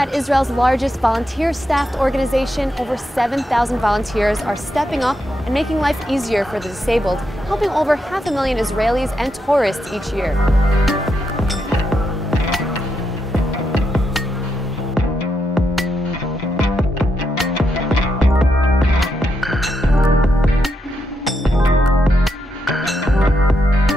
at Israel's largest volunteer staffed organization, over 7,000 volunteers are stepping up and making life easier for the disabled, helping over half a million Israelis and tourists each year.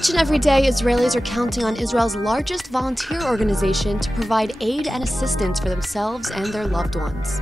Each and every day, Israelis are counting on Israel's largest volunteer organization to provide aid and assistance for themselves and their loved ones.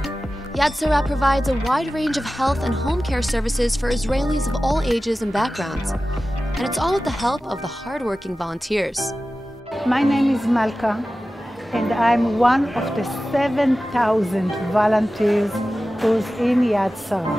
Yad Sarah provides a wide range of health and home care services for Israelis of all ages and backgrounds. And it's all with the help of the hardworking volunteers. My name is Malka, and I'm one of the 7,000 volunteers who's in Yad Sarah.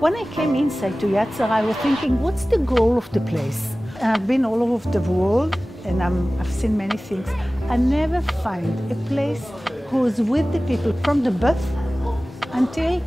When I came inside to Yad Sarah, I was thinking, what's the goal of the place? I've been all over the world and i have seen many things. I never find a place who is with the people from the birth until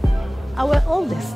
our oldest.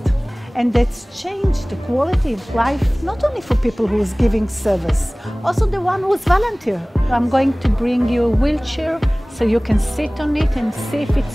And that's changed the quality of life, not only for people who is giving service, also the one who is volunteer. I'm going to bring you a wheelchair so you can sit on it and see if it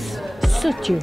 suits you.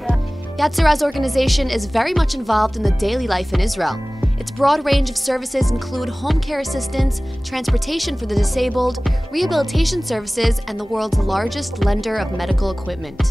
Yad Sarah's organization is very much involved in the daily life in Israel. Its broad range of services include home care assistance, transportation for the disabled, rehabilitation services, and the world's largest lender of medical equipment.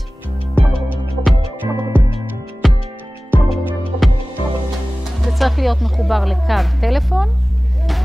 זה צריך להיות מחובר לקו טלפון,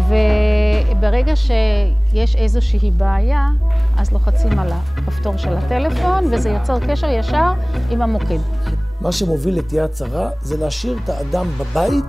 וברגע שיש איזושהי בעיה, אז לוחצים על הכפתור של הטלפון, וזה יוצר קשר ישר עם המוקד. מה שמוביל יד שרה זה להשאיר את האדם בבית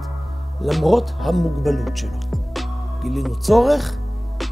למרות המוגבלות שלו. גילינו צורך,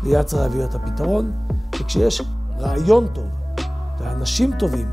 ויד שרה הביאה את הפתרון, וכשיש רעיון טוב, ואנשים טובים,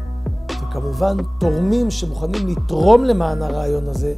וכמובן תורמים שמוכנים לתרום למען הרעיון הזה,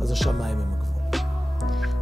אז השמיים הם הגבול.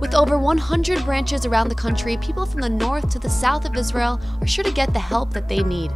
With over 100 branches around the country, people from the north to the south of Israel are sure to get the help that they need.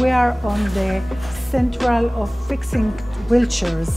We are on the central of fixing wheelchairs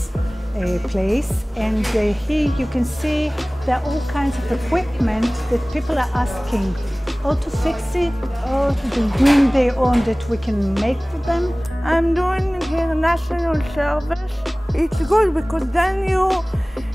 uh, place and uh, here you can see there are all kinds of equipment that people are asking or to fix it or to bring their own that we can make for them. I'm doing here national service. It's good because then you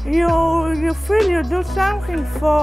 you you feel you do something for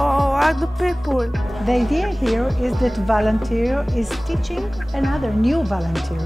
other people. The idea here is that volunteer is teaching another new volunteer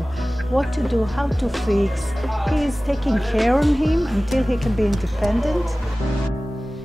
what to do, how to fix. He is taking care of him until he can be independent.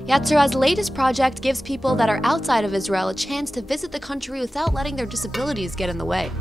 Yad Sarah's latest project gives people that are outside of Israel a chance to visit the country without letting their disabilities get in the way.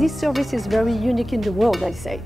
This service is very unique in the world, I say.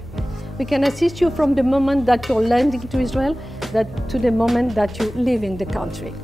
We can assist you from the moment that you're landing to Israel that to the moment that you live in the country.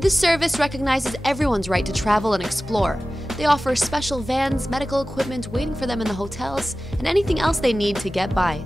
This service recognizes everyone's right to travel and explore. They offer special vans, medical equipment waiting for them in the hotels, and anything else they need to get by.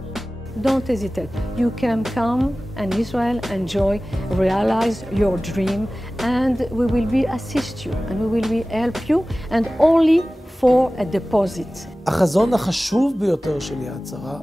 Don't hesitate. You can come and Israel enjoy, realize your dream, and we will be assist you and we will be help you, and only for a deposit. החזון החשוב ביותר של יד שרה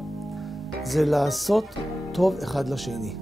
זה לעשות טוב אחד לשני.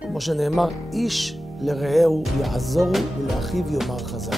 כמו שנאמר, איש לרעהו יעזורו ולאחיו יאמר חזק.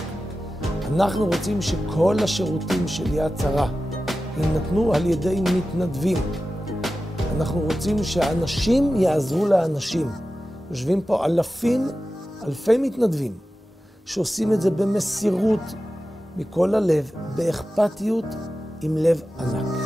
אנחנו רוצים שכל השירותים של יד שרה יינתנו על ידי מתנדבים. אנחנו רוצים שאנשים יעזרו לאנשים. יושבים פה אלפים, אלפי מתנדבים, שעושים את זה במסירות, מכל הלב, באכפתיות, עם לב ענק.